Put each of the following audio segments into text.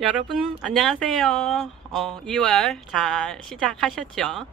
여러분 안녕하세요. 어, 2월 잘 시작하셨죠?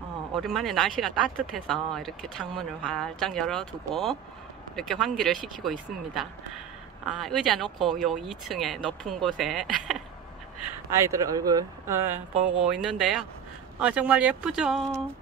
어, 오랜만에 날씨가 따뜻해서 이렇게 창문을 활짝 열어두고 이렇게 환기를 시키고 있습니다. 아, 의자 놓고 요 2층에 높은 곳에 아이들 얼굴 어, 보고 있는데요. 어, 정말 예쁘죠?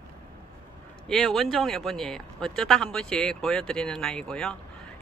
얘 원종 애본이에요. 어쩌다 한 번씩 보여드리는 아이고요.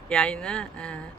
이 아이는 어,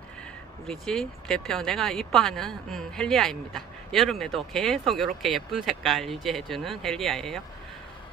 우리 집 대표 내가 이뻐하는 음, 헬리아입니다. 여름에도 계속 이렇게 예쁜 색깔 유지해주는 헬리아예요.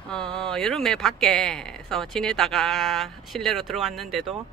어, 여름에 밖에서 지내다가 실내로 들어왔는데도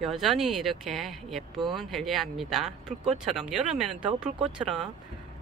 여전히 이렇게 예쁜 헬리아입니다. 불꽃처럼 여름에는 더 불꽃처럼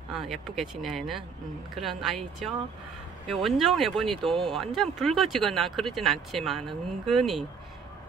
어, 예쁘게 지내는 음, 그런 아이죠. 원정 에보니도 완전 붉어지거나 그러진 않지만 은근히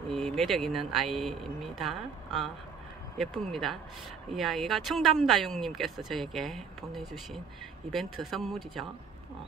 매력 있는 아이입니다. 어. 예쁩니다. 이 아이가 청담다육님께서 저에게 보내주신 이벤트 선물이죠. 어,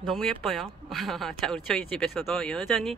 너무 예뻐요. 자, 우리 저희 집에서도 여전히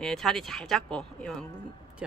예, 자리 잘 잡고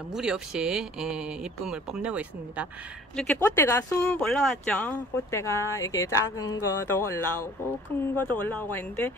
무리 없이 예, 이쁨을 뽐내고 있습니다. 이렇게 꽃대가 쑥 올라왔죠. 꽃대가 이게 작은 것도 올라오고 큰 것도 올라오고 있는데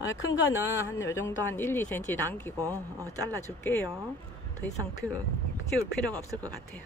어, 큰 거는 한 요 정도 한 1, 2cm 남기고 어, 잘라 줄게요. 더 이상 필요, 키울 필요가 없을 것 같아요.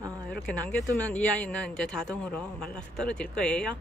어, 이렇게 남겨두면 이 아이는 이제 자동으로 말라서 떨어질 거예요.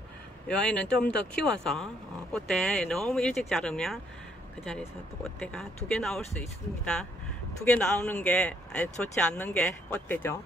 이 아이는 좀 더 키워서 어, 꽃대 너무 일찍 자르면 그 자리에서 또 꽃대가 두 개 나올 수 있습니다. 두 개 나오는 게 좋지 않는 게 꽃대죠.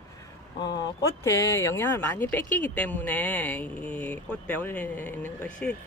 어, 꽃에 영양을 많이 뺏기기 때문에 이 꽃대 올리는 것이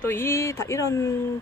또 이 이런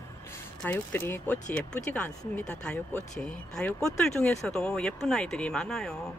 다육들이 꽃이 예쁘지가 않습니다. 다육꽃이. 다육꽃들 중에서도 예쁜 아이들이 많아요.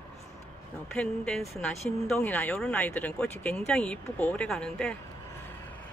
어, 펜댄스나 신동이나 이런 아이들은 꽃이 굉장히 이쁘고 오래 가는데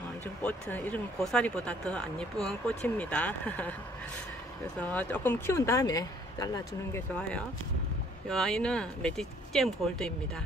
어, 이런 꽃은 이런 고사리보다 더 안 예쁜 꽃입니다. 그래서 조금 키운 다음에 잘라주는 게 좋아요. 이 아이는 매직잼 골드입니다.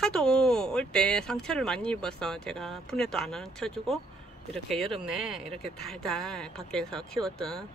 하도 올 때 상처를 많이 입어서 제가 분해도 안 쳐주고 이렇게 여름에 이렇게 달달 밖에서 키웠던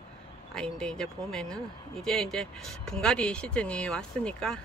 아이인데 이제 봄에는 이제 이제 분갈이 시즌이 왔으니까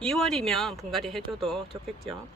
2월이면 분갈이 해줘도 좋겠죠.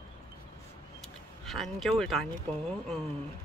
한겨울도 아니고 음,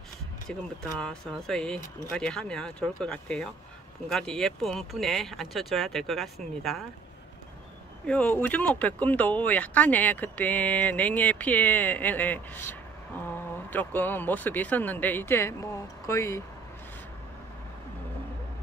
지금부터 서서히 분갈이 하면 좋을 것 같아요. 분갈이 예쁜 분에 앉혀줘야 될 것 같습니다. 요 우주목 백금도 약간의 그때 냉해 피해 어, 조금 모습이 있었는데 이제 뭐 거의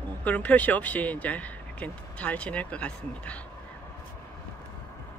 뭐 그런 표시 없이 이제 이렇게 잘 지낼 것 같습니다.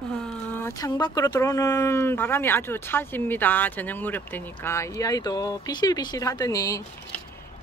어, 창밖으로 들어오는 바람이 아주 차집니다. 저녁 무렵 되니까 이 아이도 비실비실 하더니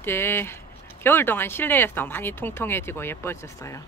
이제 겨울 동안 실내에서 많이 통통해지고 예뻐졌어요.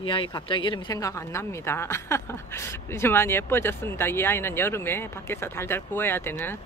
이 아이 갑자기 이름이 생각 안 납니다. 그렇지만 예뻐졌습니다. 이 아이는 여름에 밖에서 달달 구워야 되는 아,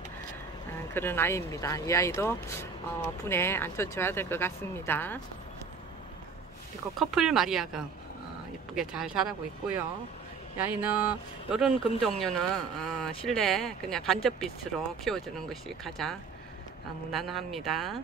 그런 아이입니다. 이 아이도 어, 분에 앉혀줘야 될 것 같습니다. 그리고 커플 마리아금 어, 이쁘게 잘 자라고 있고요. 이 아이는 이런 금 종류는 어, 실내 그냥 간접빛으로 키워주는 것이 가장 어, 무난합니다.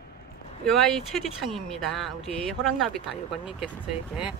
이 아이 체리창입니다. 우리 호랑나비 다육원님께서 저에게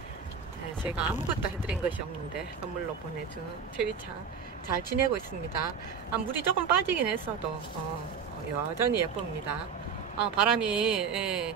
네, 제가 아무것도 해드린 것이 없는데 선물로 보내준 체리창 잘 지내고 있습니다. 아, 물이 조금 빠지긴 했어도 어, 어, 여전히 예쁩니다. 아, 바람이 예,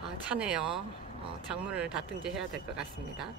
아, 차네요. 어, 창문을 닫든지 해야 될 것 같습니다.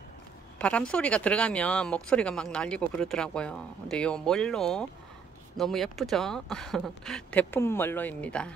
바람 소리가 들어가면 목소리가 막 날리고 그러더라고요. 근데 요 멀로 너무 예쁘죠? 대품 멀로입니다.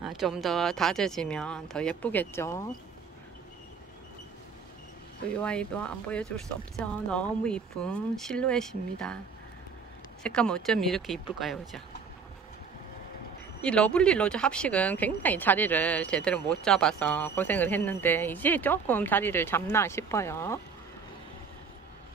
아, 좀 더 다져지면 더 예쁘겠죠? 이 아이도 안 보여줄 수 없죠. 너무 이쁜 실루엣입니다. 색감 어쩜 이렇게 이쁠까요? 그죠? 이 Lovely Rose 합식은 굉장히 자리를 제대로 못 잡아서 고생을 했는데 이제 조금 자리를 잡나 싶어요.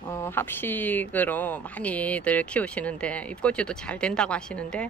어, 합식으로 많이들 키우시는데 잎꽂이도 잘 된다고 하시는데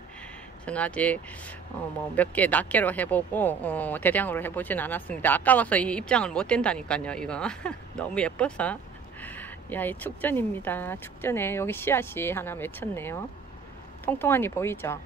저는 아직 어, 뭐몇 개 낱개로 해보고 어, 대량으로 해보진 않았습니다. 아까워서 이 잎장을 못 뗀다니까요. 이거 너무 예뻐서 야 이 축전입니다. 축전에 여기 씨앗이 하나 맺혔네요. 통통하니 보이죠?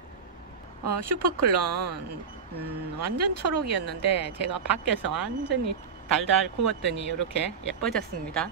어, 슈퍼클론 음, 완전 초록이었는데 제가 밖에서 완전히 달달 구웠더니 이렇게 예뻐졌습니다.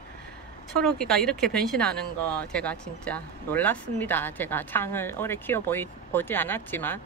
초록이가 이렇게 변신하는 거 제가 진짜 놀랐습니다. 제가 창을 오래 키워보지 않았지만.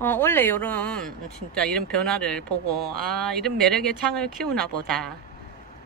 어, 원래 이런 진짜 이런 변화를 보고 아 이런 매력의 창을 키우나 보다.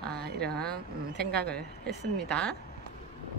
아 이런 음, 생각을 했습니다.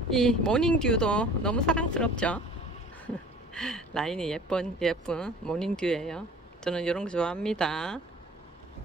이 모닝듀도 너무 사랑스럽죠? 라인이 예쁜 예쁜 모닝듀예요. 저는 이런 거 좋아합니다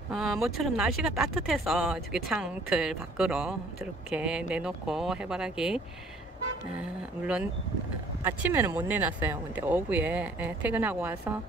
어, 모처럼 날씨가 따뜻해서 저기 창틀 밖으로 저렇게 내놓고 해바라기 아, 물론 아침에는 못 내놨어요. 근데 오후에 예, 퇴근하고 와서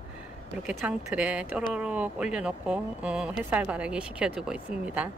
이렇게 창틀에 쪼로록 올려놓고 어, 햇살 바라기 시켜주고 있습니다.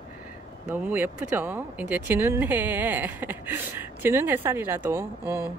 너무 예쁘죠? 이제 지는 해에 지는 햇살이라도 어,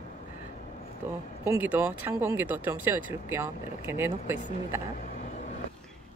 또 공기도 찬 공기도 좀 쐬어줄 겸 이렇게 내놓고 있습니다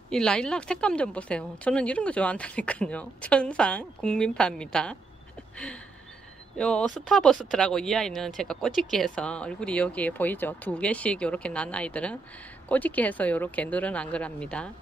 이 라일락 색감 좀 보세요. 저는 이런 거 좋아한다니까요. 천상 국민파입니다. 요 스타버스트라고 이 아이는 제가 꼬집기 해서 얼굴이 여기에 보이죠? 두 개씩 이렇게 난 아이들은 꼬집기 해서 이렇게 늘어난 거랍니다.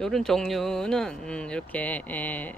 요런 종류는 음, 이렇게 에,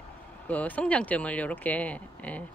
그 성장점을 이렇게 에,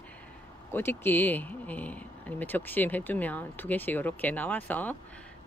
꼬집기 에, 아니면 적심 해주면 두 개씩 이렇게 나와서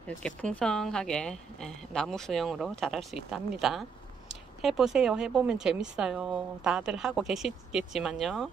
이렇게 풍성하게 에, 나무 수영으로 자랄 수 있답니다 해보세요. 해보면 재밌어요. 다들 하고 계시겠지만요.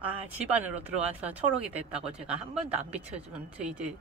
아 집 안으로 들어와서 초록이 됐다고 제가 한 번도 안 비춰준 저 이제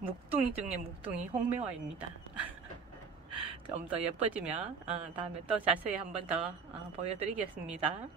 묵둥이 중에 묵둥이 홍매화입니다. 좀 더 예뻐지면 어, 다음에 또 자세히 한 번 더 어, 보여드리겠습니다.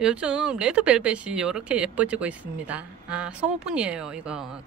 요즘 Red Velvet이 이렇게 예뻐지고 있습니다. 아 소분이에요. 이거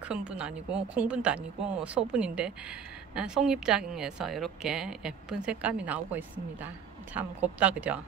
큰 분 아니고 콩분도 아니고 소분인데 아, 속잎장에서 이렇게 예쁜 색감이 나오고 있습니다 참 곱다 그죠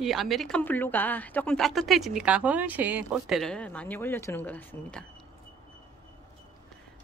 이 American Blue가 조금 따뜻해지니까 훨씬 꽃대를 많이 올려주는 것 같습니다.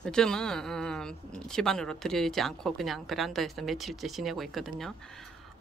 요즘은 음, 집안으로 들여오지 않고 그냥 베란다에서 며칠째 지내고 있거든요.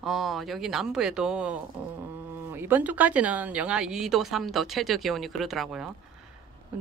어, 여기 남부에도 어, 이번 주까지는 영하 2도, 3도 최저 기온이 그러더라고요.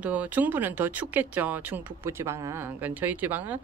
또 중부는 더 춥겠죠. 중북부 지방은. 그건 저희 지방은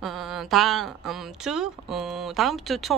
어, 다음 주 어, 다음 주초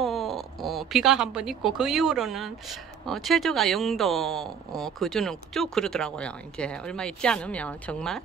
어, 비가 한 번 있고 그 이후로는 어, 최저가 0도 어, 그 주는 쭉 그러더라고요. 이제 얼마 있지 않으면 정말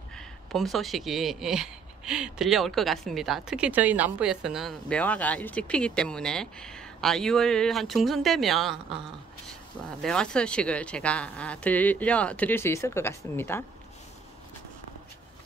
봄 소식이 들려올 것 같습니다. 특히 저희 남부에서는 매화가 일찍 피기 때문에 아, 2월 한 중순 되면 어, 매화 소식을 제가 아, 들려 드릴 수 있을 것 같습니다.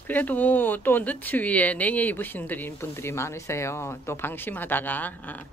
그래도 또 너츠 위에 냉해 입으신 분들이 많으세요. 또 방심하다가 아,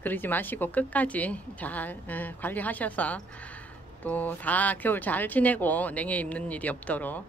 그러지 마시고 끝까지 잘 에, 관리하셔서 또 다 겨울 잘 지내고 냉해 입는 일이 없도록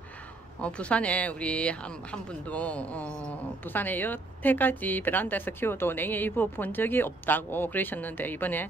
어, 부산에 우리 한, 한 분도 어, 부산에 여태까지 베란다에서 키워도 냉해 입어 본 적이 없다고 그러셨는데 이번에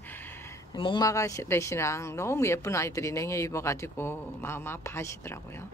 목마가대시랑 너무 예쁜 아이들이 냉해 입어가지고 마음 아파하시더라고요.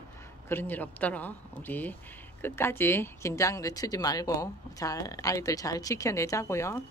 그런 일 없도록 우리 끝까지 긴장 늦추지 말고 잘 아이들 잘 지켜내자고요.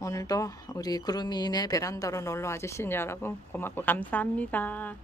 오늘도 우리 구름이네 베란다로 놀러 와주신 여러분 고맙고 감사합니다.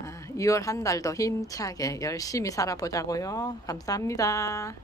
아, 2월 한 달도 힘차게 열심히 살아보자고요. 감사합니다.